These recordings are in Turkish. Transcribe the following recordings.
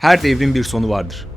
Her devrin bir sonu vardır.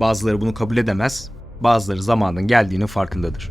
Bazıları bunu kabul edemez, bazıları zamanın geldiğinin farkındadır.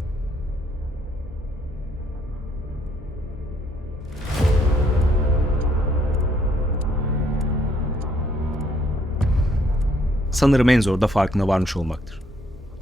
Sanırım en zor da farkına varmış olmaktır.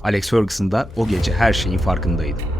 Alex Ferguson da o gece her şeyin farkındaydı.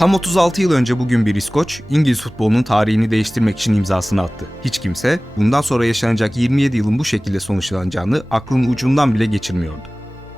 Tam 36 yıl önce bugün bir İskoç, İngiliz futbolunun tarihini değiştirmek için imzasını attı. Hiç kimse bundan sonra yaşanacak 27 yılın bu şekilde sonuçlanacağını aklının ucundan bile geçirmiyordu.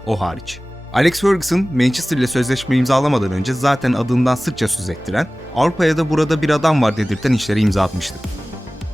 O hariç. Alex Ferguson, Manchester ile sözleşme imzalamadan önce zaten adından sıkça söz ettiren, Avrupa'ya da burada bir adam var dedirten işlere imza atmıştı.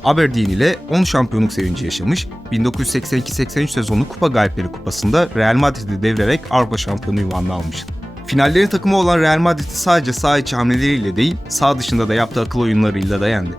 Aberdeen ile 10 şampiyonluk sevinci yaşamış, 1982-83 sezonu Kupa Galipleri Kupası'nda Real Madrid'i devirerek Avrupa şampiyonu ünvanını almıştı. Finallerin takımı olan Real Madrid'i sadece sağ içi hamleleriyle değil, sağ dışında da yaptığı akıl oyunlarıyla da yendi.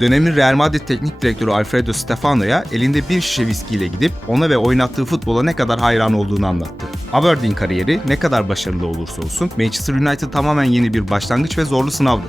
Dönemin Real Madrid teknik direktörü Alfredo Stefano'ya elinde bir şişe viskiyle gidip ona ve oynattığı futbola ne kadar hayran olduğunu anlattı. Aberdeen kariyeri ne kadar başarılı olursa olsun Manchester United tamamen yeni bir başlangıç ve zorlu sınavdı.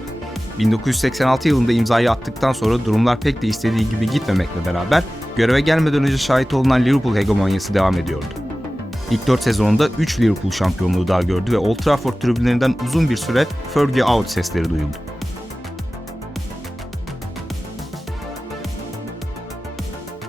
1986 yılında imzayı attıktan sonra durumlar pek de istediği gibi gitmemekle beraber göreve gelmeden önce şahit olunan Liverpool hegemonyası devam ediyordu. İlk 4 sezonunda 3 Liverpool şampiyonluğu daha gördü ve Old Trafford tribünlerinden uzun bir süre Fergie out sesleri duyuldu.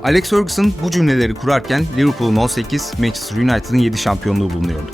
Alex Ferguson bu cümleleri kurarken Liverpool'un 18, Manchester United'ın 7 şampiyonluğu bulunuyordu.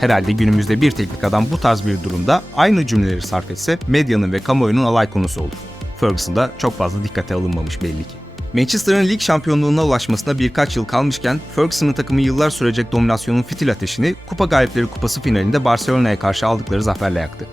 Herhalde günümüzde bir teknik adam bu tarz bir durumda aynı cümleleri sarf etse medyanın ve kamuoyunun alay konusu olur. Ferguson da çok fazla dikkate alınmamış belli ki. Manchester'ın lig şampiyonluğuna ulaşmasına birkaç yıl kalmışken Ferguson'ın takımı yıllar sürecek dominasyonun fitil ateşini Kupa Galipleri Kupası finalinde Barcelona'ya karşı aldıkları zaferle yaktı.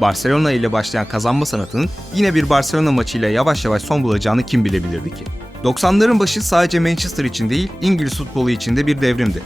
Barcelona ile başlayan kazanma sanatının yine bir Barcelona maçıyla yavaş yavaş son bulacağını kim bilebilirdi ki? 90'ların başı sadece Manchester için değil, İngiliz futbolu için de bir devrimdi.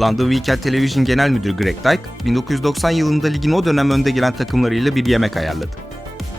London Weekend Television Genel Müdürü Greg Dyke, 1990 yılında ligin o dönem önde gelen takımlarıyla bir yemek ayarladı.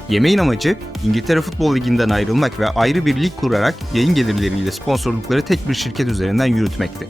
Yemeğin amacı İngiltere Futbol Ligi'nden ayrılmak ve ayrı bir lig kurarak yayın gelirleriyle sponsorlukları tek bir şirket üzerinden yürütmekti.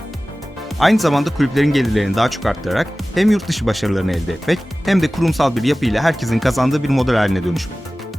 Aynı zamanda kulüplerin gelirlerini daha çok arttırarak hem yurt dışı başarılarını elde etmek hem de kurumsal bir yapıyla herkesin kazandığı bir model haline dönüşmek.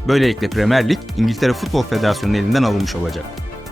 Böylelikle Premier Lig İngiltere Futbol Federasyonu'nun elinden alınmış olacak.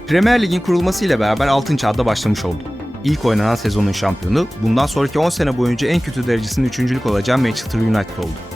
Premier Lig'in kurulmasıyla beraber altın çağda başlamış oldu. İlk oynanan sezonun şampiyonu, bundan sonraki 10 sene boyunca en kötü derecesinin üçüncülük olacağı Manchester United oldu.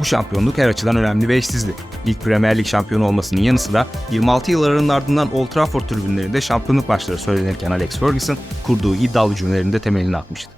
Bu şampiyonluk her açıdan önemli ve eşsizdi. İlk Premier Lig şampiyonu olmasının yanı sıra 26 yılların ardından Old Trafford tribünlerinde şampiyonluk maçları söylenirken Alex Ferguson kurduğu iddialı cümlelerinde temelini atmıştı.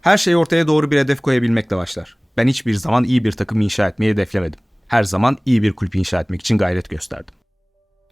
Her şey ortaya doğru bir hedef koyabilmekle başlar. Ben hiçbir zaman iyi bir takım inşa etmeyi hedeflemedim. Her zaman iyi bir kulüp inşa etmek için gayret gösterdim.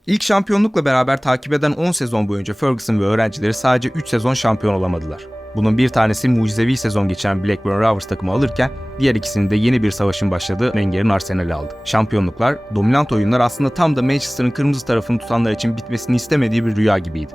İlk şampiyonlukla beraber takip eden 10 sezon boyunca Ferguson ve öğrencileri sadece 3 sezon şampiyon olamadılar. Bunun bir tanesi mucizevi sezon geçen Blackburn Rovers takımı alırken diğer ikisini de yeni bir savaşın başladığı Wenger'in Arsenal'i aldı. Şampiyonluklar, dominant oyunlar aslında tam da Manchester'ın kırmızı tarafını tutanlar için bitmesini istemediği bir rüya gibiydi.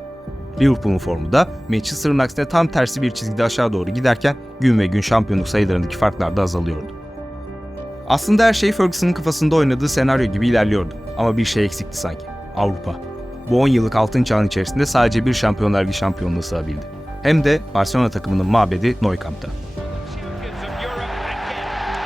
Liverpool'un formu da Manchester'ın aksine tam tersi bir çizgide aşağı doğru giderken gün ve gün şampiyonluk sayılarındaki farklar da azalıyordu. Aslında her şey Ferguson'ın kafasında oynadığı senaryo gibi ilerliyordu ama bir şey eksikti sanki. Avrupa. Bu 10 yıllık altın çağın içerisinde sadece bir Şampiyonlar Ligi şampiyonluğu sığabildi. Hem de Barcelona takımının mabedi Nou.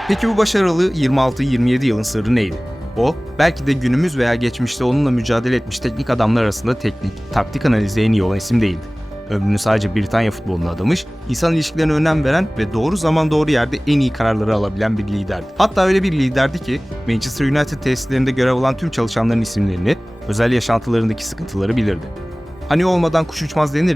Peki bu başarılı 26-27 yılın sırrı neydi? O, belki de günümüz veya geçmişte onunla mücadele etmiş teknik adamlar arasında teknik, taktik analizi en iyi olan isim değildi. Ömrünü sadece Britanya futboluna adamış, insan ilişkilerine önem veren ve doğru zaman doğru yerde en iyi kararları alabilen bir liderdi. Hatta öyle bir liderdi ki Manchester United tesislerinde görev alan tüm çalışanların isimlerini, özel yaşantılarındaki sıkıntıları bilirdi. Hani olmadan kuş uçmaz denir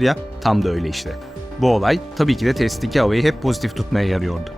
ya, tam da öyle işte. Bu olay tabii ki de tesisteki havayı hep pozitif tutmaya yarıyordu.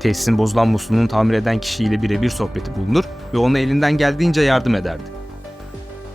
Tesisin bozulan musluğunu tamir eden kişiyle birebir sohbeti bulunur ve ona elinden geldiğince yardım ederdi.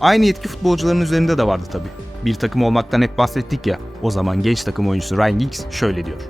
Aynı yetki futbolcuların üzerinde de vardı tabii. Bir takım olmaktan hep bahsettik ya, o zaman genç takım oyuncusu Ryan Giggs şöyle diyor.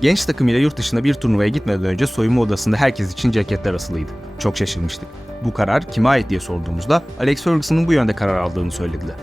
Genç takım ile yurt dışına bir turnuvaya gitmeden önce soyunma odasında herkes için ceketler asılıydı. Çok şaşırmıştık. Bu karar kime ait diye sorduğumuzda Alex Ferguson'ın bu yönde karar aldığını söylediler.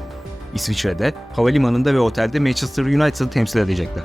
İsviçre'de, havalimanında ve otelde Manchester United'ı temsil edecekler.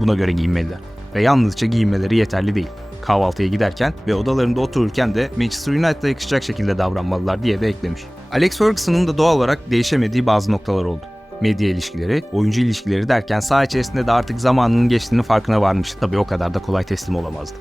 Buna göre giyinmeliler. Ve yalnızca giyinmeleri yeterli değil. Kahvaltıya giderken ve odalarında otururken de Manchester United'a yakışacak şekilde davranmalılar diye de eklemiş. Alex Ferguson'ın da doğal olarak değişemediği bazı noktalar oldu. Medya ilişkileri, oyuncu ilişkileri derken saha içerisinde de artık zamanının geçtiğini farkına varmıştı. Tabii o kadar da kolay teslim olamazdı.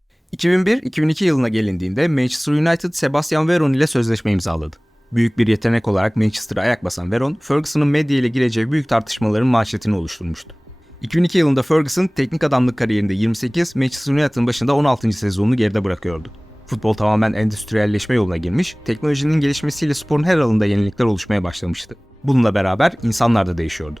2001-2002 yılına gelindiğinde Manchester United Sebastian Veron ile sözleşme imzaladı. Büyük bir yetenek olarak Manchester'a ayak basan Veron, Ferguson'ın medya ile gireceği büyük tartışmaların manşetini oluşturmuştu. 2002 yılında Ferguson teknik adamlık kariyerinde 28, Manchester United'ın başında 16. sezonunu geride bırakıyordu. Futbol tamamen endüstriyelleşme yoluna girmiş, teknolojinin gelişmesiyle sporun her alanında yenilikler oluşmaya başlamıştı. Bununla beraber insanlar da değişiyordu.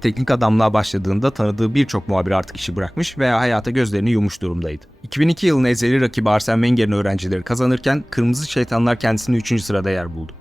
Teknik adamlığa başladığında tanıdığı birçok muhabir artık işi bırakmış veya hayata gözlerini yummuş durumdaydı. 2002 yılının ezeli rakibi Arsene Wenger'in öğrencileri kazanırken Kırmızı Şeytanlar kendisini 3. sırada yer buldu.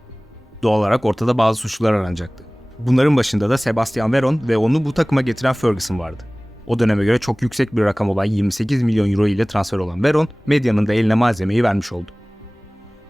Doğal olarak ortada bazı suçlular aranacaktı. Bunların başında da Sebastian Veron ve onu bu takıma getiren Ferguson vardı. O döneme göre çok yüksek bir rakam olan 28 milyon euro ile transfer olan Veron, medyanın da eline malzemeyi vermiş oldu.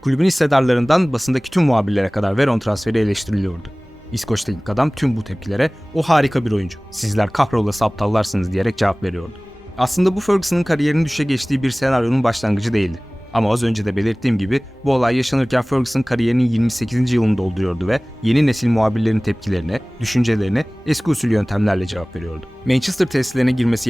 Kulübün hissedarlarından basındaki tüm muhabirlere kadar Veron transferi eleştiriliyordu. İskoç teknik adam tüm bu tepkilere o harika bir oyuncu, sizler kahrolası aptallarsınız diyerek cevap veriyordu. Aslında bu Ferguson'ın kariyerinin düşe geçtiği bir senaryonun başlangıcı değildi. Ama az önce de belirttiğim gibi bu olay yaşanırken Ferguson kariyerinin 28. yılını dolduruyordu ve yeni nesil muhabirlerin tepkilerine, düşüncelerine eski usul yöntemlerle cevap veriyordu. Manchester tesislerine girmesi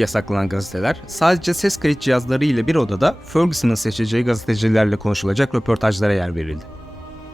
yasaklanan gazeteler sadece ses kayıt cihazları ile bir odada Ferguson'ın seçeceği gazetecilerle konuşulacak röportajlara yer verildi.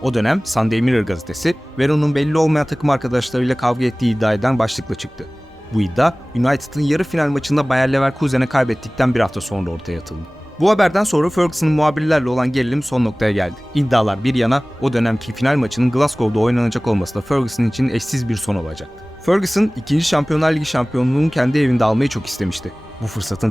O dönem Sunday Mirror gazetesi Veron'un belli olmayan takım arkadaşlarıyla kavga ettiği iddia eden başlıkla çıktı. Bu iddia United'ın yarı final maçında Bayer Leverkusen'e kaybettikten bir hafta sonra ortaya atıldı. Bu haberden sonra Ferguson'ın muhabirlerle olan gerilim son noktaya geldi. İddialar bir yana o dönemki final maçının Glasgow'da oynanacak olması da Ferguson için eşsiz bir son olacaktı. Ferguson ikinci Şampiyonlar Ligi şampiyonluğunu kendi evinde almayı çok istemişti. Bu fırsatın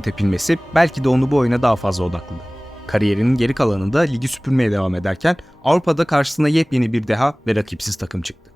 tepilmesi belki de onu bu oyuna daha fazla odakladı. Kariyerinin geri kalanında ligi süpürmeye devam ederken Avrupa'da karşısına yepyeni bir deha ve rakipsiz takım çıktı.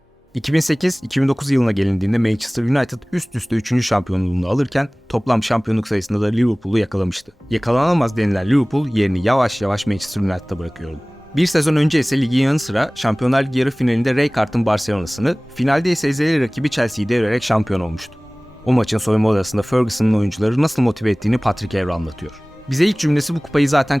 2008-2009 yılına gelindiğinde Manchester United üst üste 3. şampiyonluğunu alırken toplam şampiyonluk sayısında da Liverpool'u yakalamıştı. Yakalanamaz denilen Liverpool yerini yavaş yavaş Manchester United'a bırakıyordu. Bir sezon önce ise ligin yanı sıra Şampiyonlar Ligi yarı finalinde Rijkaard'ın Barcelona'sını, finalde ise ezeli rakibi Chelsea'yi devirerek şampiyon olmuştu. O maçın soyunma odasında Ferguson'ın oyuncuları nasıl motive ettiğini Patrick Evra anlatıyor. Bize ilk cümlesi bu kupayı zaten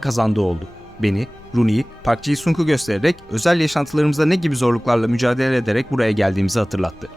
kazandığı oldu. Beni, Rooney'i, Park Ji-sung'u göstererek özel yaşantılarımızda ne gibi zorluklarla mücadele ederek buraya geldiğimizi hatırlattı.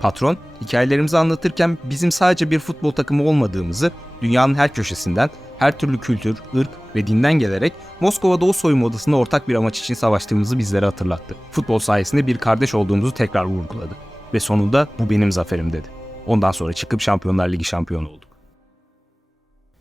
Patron, hikayelerimizi anlatırken bizim sadece bir futbol takımı olmadığımızı, dünyanın her köşesinden, her türlü kültür, ırk ve dinden gelerek Moskova'da o soyunma odasında ortak bir amaç için savaştığımızı bizlere hatırlattı. Futbol sayesinde bir kardeş olduğumuzu tekrar vurguladı. Ve sonunda bu benim zaferim dedi. Ondan sonra çıkıp Şampiyonlar Ligi şampiyonu olduk.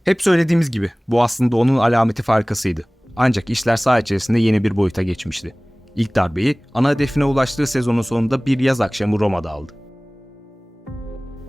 Hep söylediğimiz gibi bu aslında onun alameti farkasıydı. Ancak işler saha içerisinde yeni bir boyuta geçmişti. İlk darbeyi ana hedefine ulaştığı sezonun sonunda bir yaz akşamı Roma'da aldı.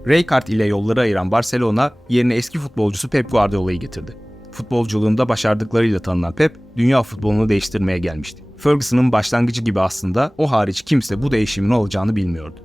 Rijkaard ile yolları ayıran Barcelona yerine eski futbolcusu Pep Guardiola'yı getirdi. Futbolculuğunda başardıklarıyla tanınan Pep, dünya futbolunu değiştirmeye gelmişti. Ferguson'ın başlangıcı gibi aslında o hariç kimse bu değişimin olacağını bilmiyordu.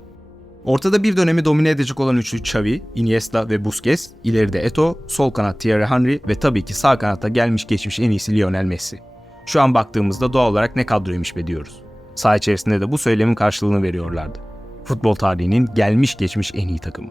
Ortada bir dönemi domine edecek olan üçlü Xavi, Iniesta ve Busquets, ileride Eto, sol kanat Thierry Henry ve tabii ki sağ kanatta gelmiş geçmiş en iyisi Lionel Messi. Şu an baktığımızda doğal olarak ne kadroymuş be diyoruz. Sağ içerisinde de bu söylemin karşılığını veriyorlardı. Futbol tarihinin gelmiş geçmiş en iyi takımı.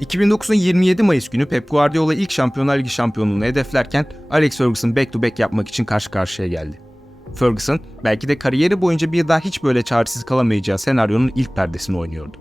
2009'un 27 Mayıs günü Pep Guardiola ilk Şampiyonlar Ligi şampiyonluğunu hedeflerken Alex Ferguson back to back yapmak için karşı karşıya geldi. Ferguson belki de kariyeri boyunca bir daha hiç böyle çaresiz kalamayacağı senaryonun ilk perdesini oynuyordu.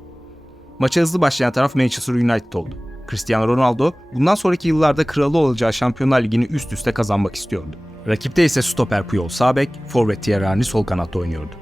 Maça hızlı başlayan taraf Manchester United oldu. Cristiano Ronaldo bundan sonraki yıllarda kralı olacağı Şampiyonlar Ligi'ni üst üste kazanmak istiyordu. Rakipte ise stoper Puyol sağ bek, forvet Thierry sol kanatta oynuyordu.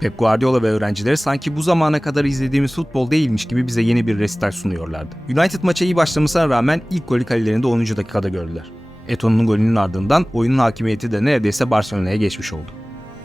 Pep Guardiola ve öğrencileri sanki bu zamana kadar izlediğimiz futbol değilmiş gibi bize yeni bir resital sunuyorlardı. United maça iyi başlamasına rağmen ilk golü kalelerinde 10. dakikada gördüler. Eto'nun golünün ardından oyunun hakimiyeti de neredeyse Barcelona'ya geçmiş oldu.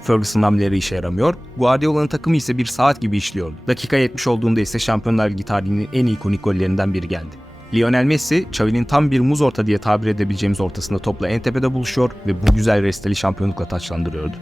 Ferguson hamleleri işe yaramıyor, Guardiola'nın takımı ise bir saat gibi işliyordu. Dakika 70 olduğunda ise Şampiyonlar Ligi tarihinin en ikonik gollerinden biri geldi. Lionel Messi, Xavi'nin tam bir muz orta diye tabir edebileceğimiz ortasında topla en tepede buluşuyor ve bu güzel restali şampiyonlukla taçlandırıyordu.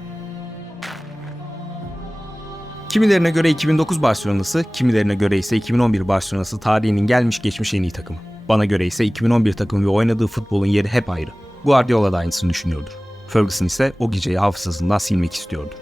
Kimilerine göre 2009 Barcelona'sı, kimilerine göre ise 2011 Barcelona'sı tarihinin gelmiş geçmiş en iyi takımı. Bana göre ise 2011 takımı ve oynadığı futbolun yeri hep ayrı. Guardiola da aynısını düşünüyordur. Ferguson ise o geceyi hafızasından silmek istiyordur.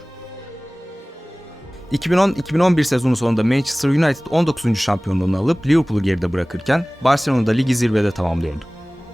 2010-2011 sezonu sonunda Manchester United 19. şampiyonluğunu alıp Liverpool'u geride bırakırken Barcelona'da ligi zirvede tamamlıyordu.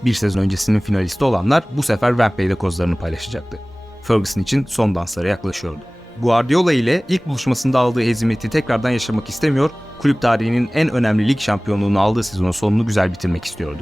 Bir sezon öncesinin finalisti olanlar bu sefer Wembley'de kozlarını paylaşacaktı. Ferguson için son danslara yaklaşıyordu. Guardiola ile ilk buluşmasında aldığı hezimeti tekrardan yaşamak istemiyor, kulüp tarihinin en önemli lig şampiyonluğunu aldığı sezonun sonunu güzel bitirmek istiyordu.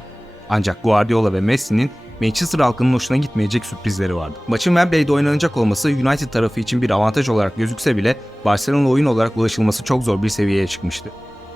Ancak Guardiola ve Messi'nin Manchester halkının hoşuna gitmeyecek sürprizleri vardı. Maçın Wembley'de oynanacak olması United tarafı için bir avantaj olarak gözükse bile Barcelona oyun olarak ulaşılması çok zor bir seviyeye çıkmıştı.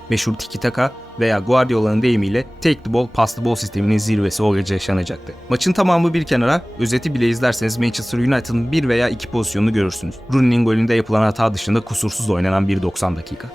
Meşhur tiki taka veya Guardiola'nın deyimiyle take the ball pass the ball sisteminin zirvesi o gece yaşanacaktı. Maçın tamamı bir kenara, özeti bile izlerseniz Manchester United'ın bir veya iki pozisyonunu görürsünüz. Rooney'nin golünde yapılan hata dışında kusursuz oynanan bir 90 dakika.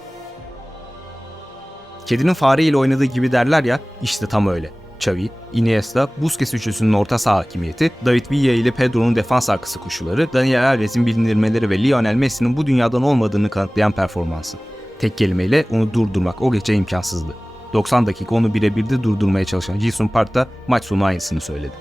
Kedinin fareyle oynadığı gibi derler ya, işte tam öyle. Xavi, Iniesta, Busquets üçlüsünün orta saha hakimiyeti, David Villa ile Pedro'nun defans arkası koşuları, Daniel Alves'in bilindirmeleri ve Lionel Messi'nin bu dünyadan olmadığını kanıtlayan performansı. Tek kelimeyle onu durdurmak o gece imkansızdı. 90 dakika onu birebirde durdurmaya çalışan Jason Park da maç sonu aynısını söyledi.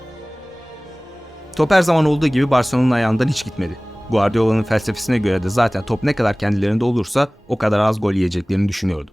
Top her zaman olduğu gibi Barcelona'nın ayağından hiç gitmedi. Guardiola'nın felsefesine göre de zaten top ne kadar kendilerinde olursa o kadar az gol yiyeceklerini düşünüyordu.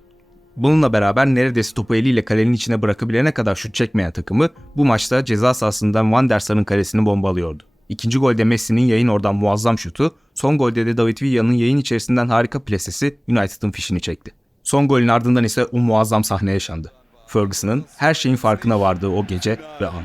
Bununla beraber neredeyse topu eliyle kalenin içine bırakabilene kadar şut çekmeyen takımı bu maçta ceza sahasından Van der Sar'ın kalesini bombalıyordu. İkinci golde Messi'nin yayın oradan muazzam şutu, son golde de David Villa'nın yayın içerisinden harika plasesi United'ın fişini çekti. Son golün ardından ise o muazzam sahne yaşandı. Ferguson'ın her şeyin farkına vardığı o gece ve an.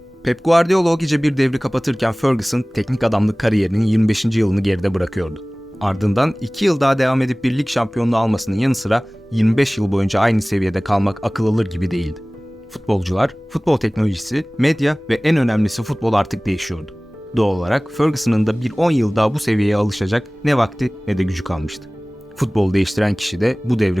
Pep Guardiola o gece bir devri kapatırken Ferguson teknik adamlık kariyerinin 25. yılını geride bırakıyordu. Ardından 2 yıl daha devam edip bir lig şampiyonluğu almasının yanı sıra 25 yıl boyunca aynı seviyede kalmak akıl alır gibi değildi. Futbolcular, futbol teknolojisi, medya ve en önemlisi futbol artık değişiyordu. Doğal olarak Ferguson'ın da bir 10 yıl daha bu seviyeye alışacak ne vakti ne de gücü kalmıştı. Futbolu değiştiren kişi de bu devri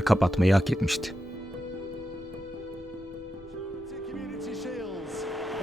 kapatmayı hak etmişti.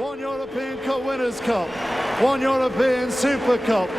One European Cup Winners' Cup, one European Super Cup,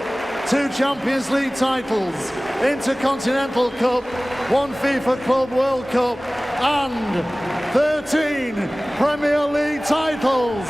two Champions League titles, Intercontinental Cup, one FIFA Club World Cup, and 13 Premier League titles.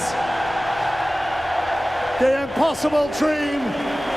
The impossible dream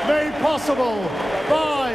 made possible by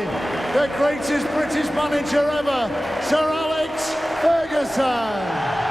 the greatest British manager ever, Sir Alex Ferguson.